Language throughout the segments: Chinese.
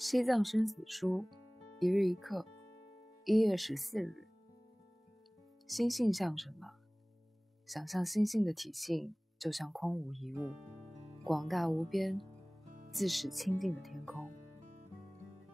西藏生死书，一日一课，一月十四日。心性像什么？想象心性的体性，就像空无一物，广大无边，自始清净的天空。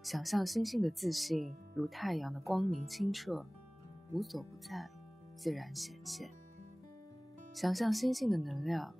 想象心性的自信，如太阳的光明清澈，无所不在，自然显现。想象心性的能量，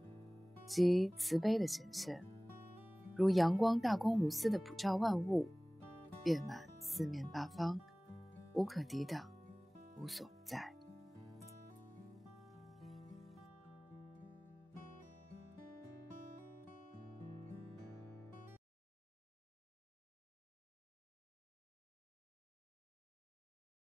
即慈悲的显现。如阳光大公无私的普照万物，遍满四面八方，无可抵挡，无所不在。